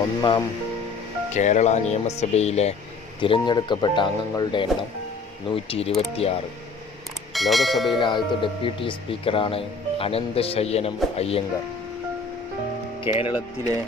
ഒന്നാം കേരള നിയമസഭയിലെ തിരഞ്ഞെടുക്കപ്പെട്ട അംഗങ്ങളുടെ എണ്ണം നൂറ്റി ഇരുപത്തിയാറ് ലോകസഭയിലെ ആദ്യത്തെ ഡെപ്യൂട്ടി സ്പീക്കറാണ് അനന്തശയ്യനം അയ്യങ്കർ. കേരളത്തിലെ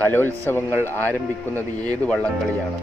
കലോത്സവങ്ങൾ ആരംഭിക്കുന്നത് ഏത് വള്ളംകളിയാണ്?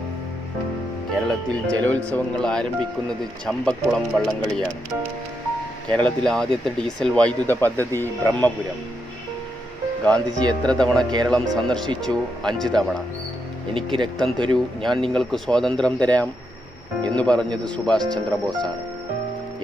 കേരളത്തിൽ ജലോത്സവങ്ങൾ ആരംഭിക്കുന്നത് ചമ്പക്കുളം വള്ളംകളിയാണ്. കേരളത്തിലെ ആദ്യത്തെ ഡീസൽ വൈദ്യുത പദ്ധതി ബ്രഹ്മപുരം. ഗാന്ധിജി എത്ര തവണ കേരളം സന്ദർശിച്ചു? അഞ്ച് തവണ. എനിക്ക് രക്തം തരൂ ഞാൻ നിങ്ങൾക്ക് സ്വാതന്ത്ര്യം തരാം എന്ന് പറഞ്ഞത് സുഭാഷ് ചന്ദ്രബോസാണ്.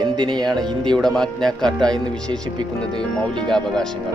എന്തിനെയാണ് ഇന്ത്യയുടെ മാഗ്ന എന്ന് വിശേഷിപ്പിക്കുന്നത് മൗലികാവകാശങ്ങൾ?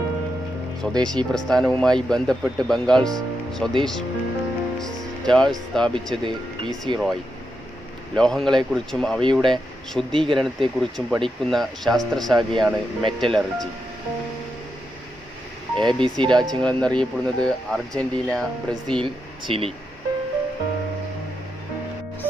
സ്വദേശി പ്രസ്ഥാനവുമായി ബന്ധപ്പെട്ട് ബംഗാൾ സ്വദേശ് സ്റ്റാൾ സ്ഥാപിച്ചത് വി സി റോയ്. ലോഹങ്ങളെക്കുറിച്ചും അവയുടെ ശുദ്ധീകരണത്തെക്കുറിച്ചും പഠിക്കുന്ന ശാസ്ത്രശാഖയാണ് മെറ്റലർജി. എ ബി സി രാജ്യങ്ങൾ എന്നറിയപ്പെടുന്നത് അർജന്റീന ബ്രസീൽ ചിലി.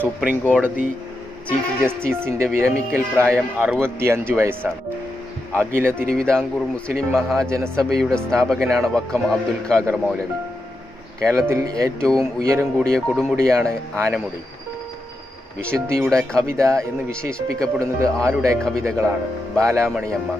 സുപ്രീം കോടതി ചീഫ് ജസ്റ്റിസിന്റെ വിരമിക്കൽ പ്രായം അറുപത്തിയഞ്ച് വയസ്സാണ്. അഖില തിരുവിതാംകൂർ മുസ്ലിം മഹാജനസഭയുടെ സ്ഥാപകനാണ് വക്കം അബ്ദുൽ ഖാദർ മൗലവി. കേരളത്തിൽ ഏറ്റവും ഉയരം കൂടിയ കൊടുമുടിയാണ് ആനമുടി. വിശുദ്ധിയുടെ കവിത എന്ന് വിശേഷിപ്പിക്കപ്പെടുന്നത് ആരുടെ കവിതകളാണ്? ബാലാമണിയമ്മ.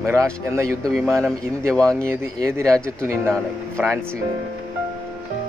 മിറാഷ് എന്ന യുദ്ധവിമാനം ഇന്ത്യ വാങ്ങിയത് ഏത് രാജ്യത്തു നിന്നാണ്? ഫ്രാൻസിൽ നിന്ന്.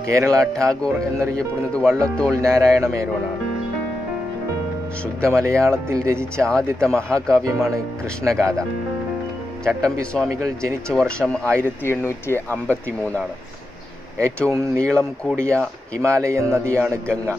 കേരള ടാഗോർ എന്നറിയപ്പെടുന്നത് വള്ളത്തോൾ നാരായണ മേനോനാണ് ശുദ്ധ മലയാളത്തിൽ രചിച്ച ആദ്യത്തെ മഹാകാവ്യമാണ് കൃഷ്ണഗാഥ. ചട്ടമ്പി സ്വാമികൾ ജനിച്ച വർഷം ആയിരത്തി എണ്ണൂറ്റി അമ്പത്തി മൂന്നാണ് ഏറ്റവും നീളം കൂടിയ ഹിമാലയൻ നദിയാണ് ഗംഗ.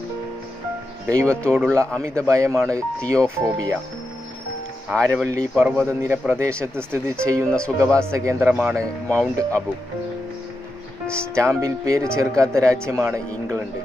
ദൈവത്തോടുള്ള അമിത ഭയമാണ് തിയോഫോബിയ. ആരവല്ലി പർവതനിര പ്രദേശത്ത് സ്ഥിതി ചെയ്യുന്ന സുഖവാസ കേന്ദ്രമാണ് മൗണ്ട് അബു. സ്റ്റാമ്പിൽ പേര് ചേർക്കാത്ത രാജ്യമാണ് ഇംഗ്ലണ്ട്.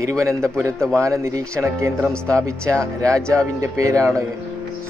തിരുവനന്തപുരത്ത് വാനനിരീക്ഷണ കേന്ദ്രം സ്ഥാപിച്ച രാജാവിന്റെ പേരാണ്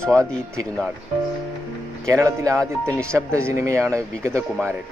സ്വാതി തിരുനാൾ. കേരളത്തിലെ ആദ്യത്തെ നിശബ്ദ സിനിമയാണ് വിഗതകുമാരൻ.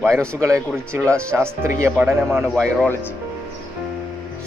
വൈറസുകളെ കുറിച്ചുള്ള ശാസ്ത്രീയ പഠനമാണ് വൈറോളജി.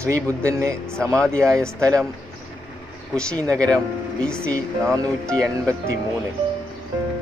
ശ്രീബുദ്ധന് സമാധിയായ സ്ഥലം കുശിനഗരം ബി സി നാനൂറ്റി എൺപത്തി മൂന്ന്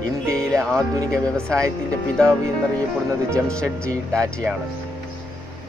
ഇന്ത്യയിലെ ആധുനിക വ്യവസായത്തിന്റെ പിതാവ് എന്നറിയപ്പെടുന്നത് ജംഷഡ്ജി ടാറ്റയാണ്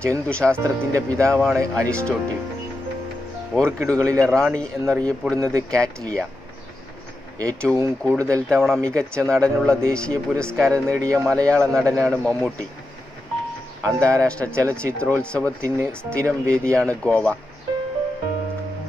ജന്തുശാസ്ത്രത്തിന്റെ പിതാവാണ് അരിസ്റ്റോട്ടിൽ. ഓർക്കിഡുകളിലെ റാണി എന്നറിയപ്പെടുന്നത് കാറ്റ്ലിയ. ഏറ്റവും കൂടുതൽ തവണ മികച്ച നടനുള്ള ദേശീയ പുരസ്കാരം നേടിയ മലയാള നടനാണ് മമ്മൂട്ടി. അന്താരാഷ്ട്ര ചലച്ചിത്രോത്സവത്തിന് സ്ഥിരം വേദിയാണ് ഗോവ.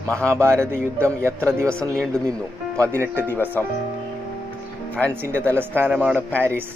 മഹാഭാരത യുദ്ധം എത്ര ദിവസം നീണ്ടുനിന്നു പതിനെട്ട് ദിവസം. ഫ്രാൻസിന്റെ തലസ്ഥാനമാണ് പാരീസ്.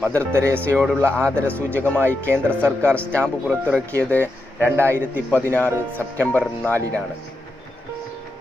മദർ തെരേസയോടുള്ള ആദര സൂചകമായി കേന്ദ്ര സർക്കാർ സ്റ്റാമ്പ് പുറത്തിറക്കിയത് രണ്ടായിരത്തി പതിനാറ് സെപ്റ്റംബർ നാലിനാണ്.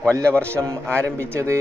കൊല്ലവർഷം ആരംഭിച്ചത്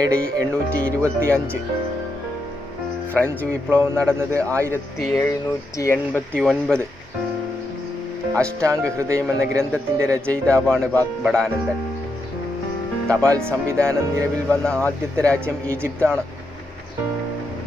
എ ഡി എണ്ണൂറ്റി ഇരുപത്തി അഞ്ച് ഫ്രഞ്ച് വിപ്ലവം നടന്നത് ആയിരത്തി എഴുന്നൂറ്റി എൺപത്തി ഒൻപത് അഷ്ടാംഗ ഹൃദയം എന്ന ഗ്രന്ഥത്തിന്റെ രചയിതാവാണ് വാഗ്ബടാനന്ദൻ തപാൽ സംവിധാനം നിലവിൽ വന്ന ആദ്യത്തെ രാജ്യം ഈജിപ്താണ്.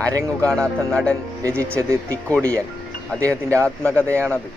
അരങ്ങു കാണാത്ത നടൻ രചിച്ചത് തിക്കോടിയൻ. അദ്ദേഹത്തിന്റെ ആത്മകഥയാണത്.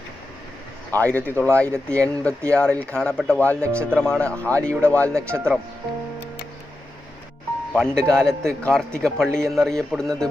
ആയിരത്തി തൊള്ളായിരത്തി എൺപത്തി ആറിൽ കാണപ്പെട്ട വാൽനക്ഷത്രമാണ് ഹാലിയുടെ വാൽനക്ഷത്രം. പണ്ട് കാലത്ത് കാർത്തിക പള്ളി എന്നറിയപ്പെടുന്നത്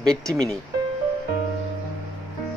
ബെറ്റിമിനി.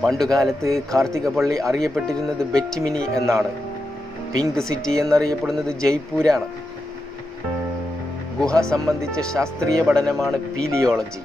പണ്ടുകാലത്ത് കാർത്തിക പള്ളി അറിയപ്പെട്ടിരുന്നത് ബെറ്റിമിനി എന്നാണ്. പിങ്ക് സിറ്റി എന്നറിയപ്പെടുന്നത് ജയ്പൂരാണ്. ഗുഹ സംബന്ധിച്ച ശാസ്ത്രീയ പഠനമാണ് പീലിയോളജി.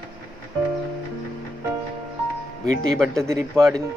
വി ടി ഭട്ടതിരിപ്പാടിൻ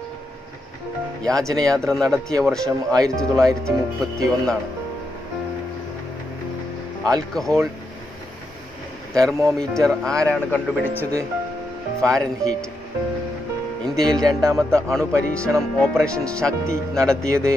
യാചനയാത്ര നടത്തിയ വർഷം ആയിരത്തി തൊള്ളായിരത്തി മുപ്പത്തി ഒന്നാണ് ആൽക്കഹോൾ തെർമോമീറ്റർ ആരാണ് കണ്ടുപിടിച്ചത്? ഫാരൻഹീറ്റ്. ഇന്ത്യയിൽ രണ്ടാമത്തെ അണുപരീക്ഷണം ഓപ്പറേഷൻ ശക്തി നടത്തിയത്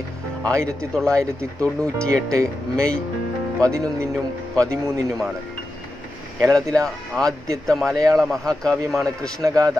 ആയിരത്തി തൊള്ളായിരത്തി തൊണ്ണൂറ്റിയെട്ട് മെയ് പതിനൊന്നിനും പതിമൂന്നിനുമാണ്. കേരളത്തിലെ ആദ്യത്തെ മലയാള മഹാകാവ്യമാണ് കൃഷ്ണഗാഥ.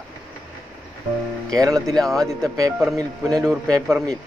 കേരളത്തിലെ ആദ്യത്തെ paper mill Punalur paper mill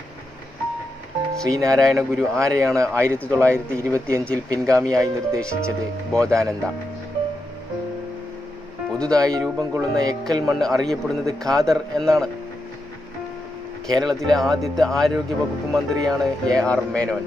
Sree Narayana Guru ആരെയാണ് ആയിരത്തി തൊള്ളായിരത്തി ഇരുപത്തിയഞ്ചിൽ പിൻഗാമിയായി നിർദ്ദേശിച്ചത്? ബോധാനന്ദ. പുതുതായി രൂപം കൊള്ളുന്ന എക്കൽ മണ്ണ് അറിയപ്പെടുന്നത് ഖാദർ എന്നാണ്. കേരളത്തിലെ ആദ്യത്തെ ആരോഗ്യ വകുപ്പ് മന്ത്രിയാണ് എ ആർ മേനോൻ.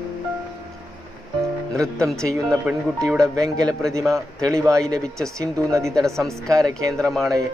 നൃത്തം ചെയ്യുന്ന പെൺകുട്ടിയുടെ വെങ്കല പ്രതിമ തെളിവായി ലഭിച്ച സിന്ധു നദീതട സംസ്കാര കേന്ദ്രമാണ്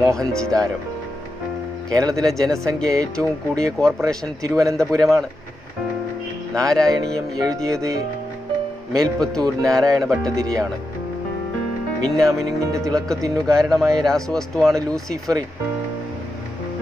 മോഹൻജിദാരോ. കേരളത്തിലെ ജനസംഖ്യ ഏറ്റവും കൂടിയ കോർപ്പറേഷൻ തിരുവനന്തപുരമാണ്. നാരായണീയം എഴുതിയത് മേൽപ്പത്തൂർ നാരായണ ഭട്ടതിരിയാണ്. മിന്നാമിനുങ്ങിന്റെ തിളക്കത്തിനു കാരണമായ രാസവസ്തുവാണ് ലൂസിഫറിൻ.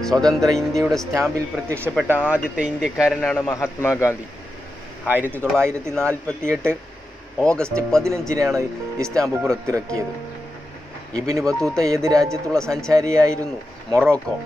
സ്വതന്ത്ര ഇന്ത്യയുടെ സ്റ്റാമ്പിൽ പ്രത്യക്ഷപ്പെട്ട ആദ്യത്തെ ഇന്ത്യക്കാരനാണ് മഹാത്മാഗാന്ധി. ആയിരത്തി തൊള്ളായിരത്തി നാൽപ്പത്തി എട്ട് ഓഗസ്റ്റ് പതിനഞ്ചിനാണ് ഈ സ്റ്റാമ്പ് പുറത്തിറക്കിയത്. ഇബിന് ബത്തൂത്ത ഏത് രാജ്യത്തുള്ള സഞ്ചാരിയായിരുന്നു? മൊറോക്കോ.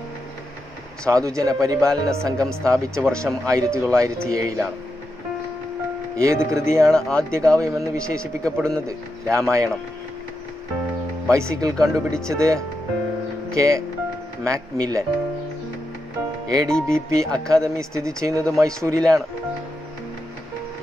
സാധുജന പരിപാലന സംഘം സ്ഥാപിച്ച വർഷം ആയിരത്തി തൊള്ളായിരത്തി ഏഴിലാണ് ഏത് കൃതിയാണ് ആദ്യകാവ്യമെന്ന് വിശേഷിപ്പിക്കപ്പെടുന്നത്? രാമായണം. ബൈസിക്കിൾ കണ്ടുപിടിച്ചത് K MacMillan. A D B P academy സ്ഥിതി ചെയ്യുന്നത് മൈസൂരിലാണ്.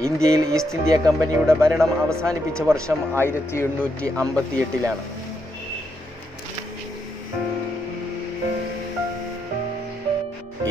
ഇന്ത്യയിൽ ഈസ്റ്റ് ഇന്ത്യ കമ്പനിയുടെ ഭരണം അവസാനിപ്പിച്ച വർഷം ആയിരത്തി എണ്ണൂറ്റി അമ്പത്തി എട്ടിലാണ്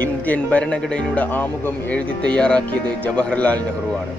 ഇന്ത്യൻ ഭരണഘടനയുടെ ആമുഖം എഴുതി തയ്യാറാക്കിയത് ജവഹർലാൽ നെഹ്റു ആണ്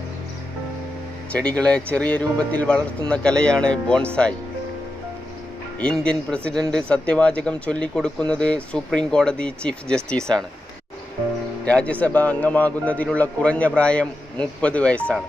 ചെടികളെ ചെറിയ രൂപത്തിൽ വളർത്തുന്ന കലയാണ് ബോൺസായി. ഇന്ത്യൻ പ്രസിഡന്റ് സത്യവാചകം ചൊല്ലിക്കൊടുക്കുന്നത് സുപ്രീം കോടതി ചീഫ് ജസ്റ്റിസാണ്. രാജ്യസഭ അംഗമാകുന്നതിനുള്ള കുറഞ്ഞ പ്രായം മുപ്പത് വയസ്സാണ്.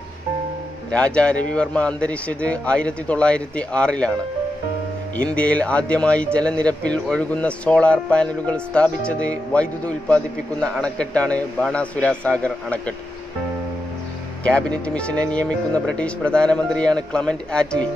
രാജ രവിവർമ്മ അന്തരിച്ചത് ആയിരത്തി തൊള്ളായിരത്തി ആറിലാണ് ഇന്ത്യയിൽ ആദ്യമായി ജലനിരപ്പിൽ ഒഴുകുന്ന സോളാർ പാനലുകൾ സ്ഥാപിച്ചത് വൈദ്യുതി ഉൽപ്പാദിപ്പിക്കുന്ന അണക്കെട്ടാണ് ബാണാസുര സാഗർ അണക്കെട്ട്. ക്യാബിനറ്റ് മിഷനെ നിയമിക്കുന്ന ബ്രിട്ടീഷ് പ്രധാനമന്ത്രിയാണ് ക്ലമന്റ് ആറ്റ്ലി.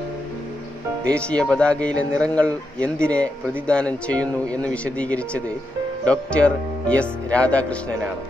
ദേശീയ പതാകയിലെ നിറങ്ങൾ എന്തിനെ പ്രതിദാനം ചെയ്യുന്നു എന്ന് വിശദീകരിച്ചത് ഡോക്ടർ എസ് രാധാകൃഷ്ണനാണ്.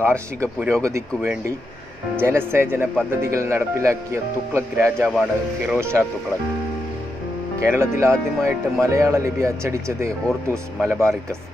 കാർഷിക പുരോഗതിക്കു വേണ്ടി ജലസേചന പദ്ധതികൾ നടപ്പിലാക്കിയ തുക്ലക് രാജാവാണ് ഫിറോഷ തുക്ലക്. കേരളത്തിൽ ആദ്യമായിട്ട് മലയാള ലിപി അച്ചടിച്ചത് ഹോർത്തൂസ് മലബാറിക്കസ്.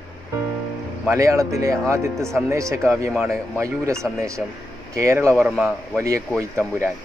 മലയാളത്തിലെ ആദ്യത്തെ സന്ദേശ കാവ്യമാണ് മയൂര സന്ദേശം കേരളവർമ്മ വലിയ കോയി തമ്പുരാൻ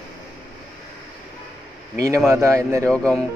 മീനമാത എന്ന രോഗം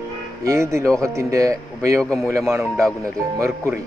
ഏത് ലോഹത്തിന്റെ ഉപയോഗം മൂലമാണ് ഉണ്ടാകുന്നത്? മെർക്കുറി.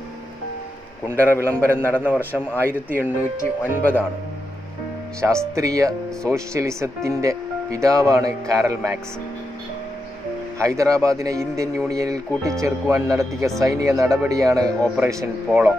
കുണ്ടറ വിളംബരം നടന്ന വർഷം ആയിരത്തി എണ്ണൂറ്റി ഒൻപതാണ്. ശാസ്ത്രീയ സോഷ്യലിസത്തിന്റെ പിതാവാണ് കാരൽ മാക്സ്. ഹൈദരാബാദിനെ ഇന്ത്യൻ യൂണിയനിൽ കൂട്ടിച്ചേർക്കുവാൻ നടത്തിയ സൈനിക നടപടിയാണ് ഓപ്പറേഷൻ പോളോ.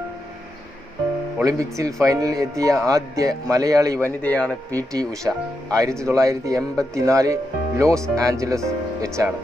ഒളിമ്പിക്സിൽ ഫൈനലിൽ എത്തിയ ആദ്യ മലയാളി വനിതയാണ് പി ടി ഉഷ. ആയിരത്തി തൊള്ളായിരത്തി എൺപത്തിനാല് ലോസ് ആഞ്ചലസ് വെച്ചാണ്.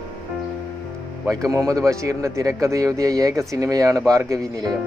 വൈക്കം മുഹമ്മദ് ബഷീറിന്റെ തിരക്കഥ എഴുതിയ ഏക സിനിമയാണ് ഭാർഗവി നിലയം.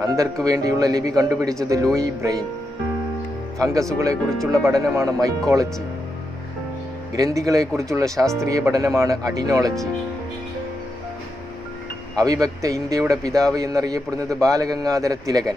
അന്തർക്ക് വേണ്ടിയുള്ള ലിപി കണ്ടുപിടിച്ചത് ലൂയി ബ്രെയിൻ. ഫംഗസുകളെ കുറിച്ചുള്ള പഠനമാണ് മൈക്കോളജി. ഗ്രന്ഥികളെ കുറിച്ചുള്ള ശാസ്ത്രീയ പഠനമാണ് അഡിനോളജി. അവിഭക്ത ഇന്ത്യയുടെ പിതാവ് എന്നറിയപ്പെടുന്നത് ബാലഗംഗാധര തിലകൻ.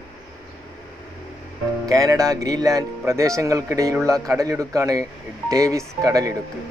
കാനഡ ഗ്രീൻലാൻഡ് പ്രദേശങ്ങൾക്കിടയിലുള്ള കടലിടുക്കാണ് ഡേവിസ് കടലിടുക്ക്.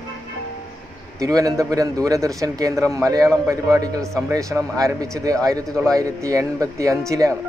തിരുവനന്തപുരം ദൂരദർശൻ കേന്ദ്രം മലയാളം പരിപാടികൾ സംപ്രേഷണം ആരംഭിച്ചത് ആയിരത്തി തൊള്ളായിരത്തി എൺപത്തി അഞ്ചിലാണ്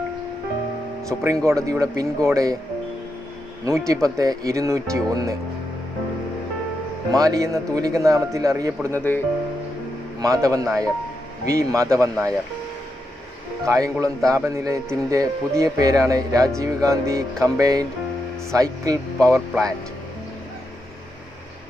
സുപ്രീം കോടതിയുടെ പിൻകോഡ് നൂറ്റിപ്പത്ത് ഇരുന്നൂറ്റി ഒന്ന് മാലി എന്ന തൂലിക നാമത്തിൽ അറിയപ്പെടുന്നത് മാധവൻ നായർ. വി. മാധവൻ നായർ. കായംകുളം താപനിലയത്തിന്റെ പുതിയ പേരാണ് Rajiv Gandhi combined cycle power plant.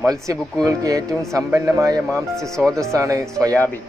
മത്സ്യബുക്കുകൾക്ക് ഏറ്റവും സമ്പന്നമായ മാംസ്യ സ്രോതസ്സാണ് സോയാബീൻ.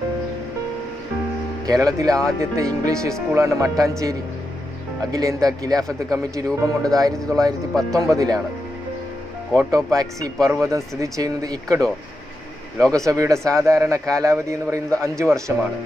കേരളത്തിലെ ആദ്യത്തെ ഇംഗ്ലീഷ് സ്കൂളാണ് മട്ടാഞ്ചേരി. അഖിലേന്ത്യാ ഖിലാഫത്ത് കമ്മിറ്റി രൂപം കൊണ്ടത് ആയിരത്തി തൊള്ളായിരത്തി പത്തൊമ്പതിലാണ്. കോട്ടോപാക്സി പർവതം സ്ഥിതി ചെയ്യുന്നത് ഇക്കഡോർ ലോകസഭയുടെ സാധാരണ കാലാവധി എന്ന് പറയുന്നത് അഞ്ച് വർഷമാണ്.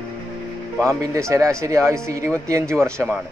പാമ്പിന്റെ ശരാശരി ആയുസ് ഇരുപത്തിയഞ്ച് വർഷമാണ്.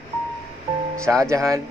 ഷാജഹാൻ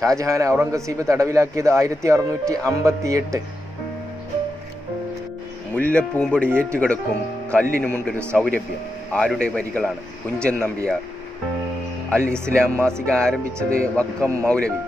ഷാജഹാൻ ഔറംഗസീബ് തടവിലാക്കിയത് ആയിരത്തി അറുന്നൂറ്റി അമ്പത്തി എട്ട് മുല്ലപ്പൂമ്പൊടി ഏറ്റുകിടക്കും കല്ലിനുമുണ്ടൊരു സൗരഭ്യം. ആരുടെ വരികളാണ്? കുഞ്ചൻ നമ്പ്യാർ. അൽ ഇസ്ലാം മാസിക ആരംഭിച്ചത് വക്കം മൗലവി.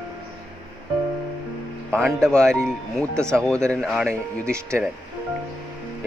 പാണ്ഡവാരിൽ മൂത്ത സഹോദരൻ ആണ് യുധിഷ്ഠിരൻ.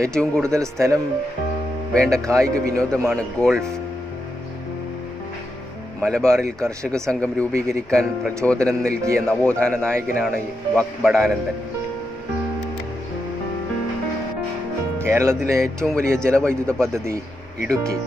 ഏറ്റവും കൂടുതൽ സ്ഥലം വേണ്ട കായിക വിനോദമാണ് ഗോൾഫ്. മലബാറിൽ കർഷക സംഘം രൂപീകരിക്കാൻ പ്രചോദനം നൽകിയ നവോത്ഥാന നായകനാണ് വക് ബടാനന്ദൻ. കേരളത്തിലെ ഏറ്റവും വലിയ ജലവൈദ്യുത പദ്ധതി ഇടുക്കി.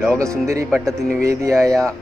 ലോകസുന്ദരി പട്ടത്തിന് വേദിയായ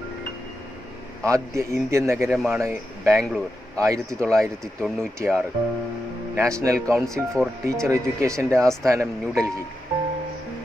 ആദ്യ ഇന്ത്യൻ നഗരമാണ് ബാംഗ്ലൂർ ആയിരത്തി തൊള്ളായിരത്തി തൊണ്ണൂറ്റി ആറ് നാഷണൽ കൗൺസിൽ ഫോർ ടീച്ചർ എഡ്യൂക്കേഷന്റെ ആസ്ഥാനം ന്യൂഡൽഹി.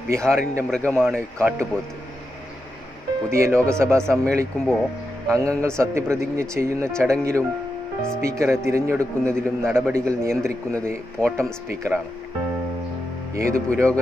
ബീഹാറിന്റെ മൃഗമാണ് കാട്ടുപോത്ത്. പുതിയ ലോകസഭ സമ്മേളിക്കുമ്പോൾ അംഗങ്ങൾ സത്യപ്രതിജ്ഞ ചെയ്യുന്ന ചടങ്ങിലും സ്പീക്കറെ തിരഞ്ഞെടുക്കുന്നതിലും നടപടികൾ നിയന്ത്രിക്കുന്നത് പോട്ടം സ്പീക്കറാണ്. ഏത് പുരോഗ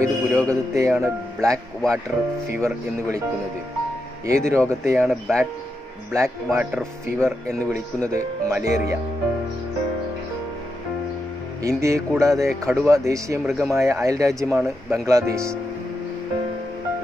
ഏത് പുരോഗതത്തെയാണ് ബ്ലാക്ക് വാട്ടർ ഫീവർ എന്ന് വിളിക്കുന്നത്? ഏത് രോഗത്തെയാണ് ബാക്ക് ബ്ലാക്ക് വാട്ടർ ഫീവർ എന്ന് വിളിക്കുന്നത് മലേറിയ? ഇന്ത്യയെ കൂടാതെ കടുവ ദേശീയ മൃഗമായ അയൽരാജ്യമാണ് ബംഗ്ലാദേശ്.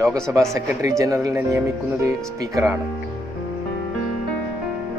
ലോകസഭാ സെക്രട്ടറി ജനറലിനെ നിയമിക്കുന്നത് സ്പീക്കറാണ്.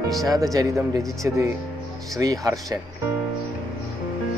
വിഷാദചരിതം രചിച്ചത് ശ്രീ ഹർഷൻ.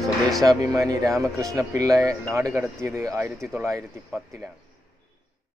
സ്വദേശാഭിമാനി രാമകൃഷ്ണ പിള്ളയെ നാട് കടത്തിയത് ആയിരത്തി തൊള്ളായിരത്തി പത്തിലാണ്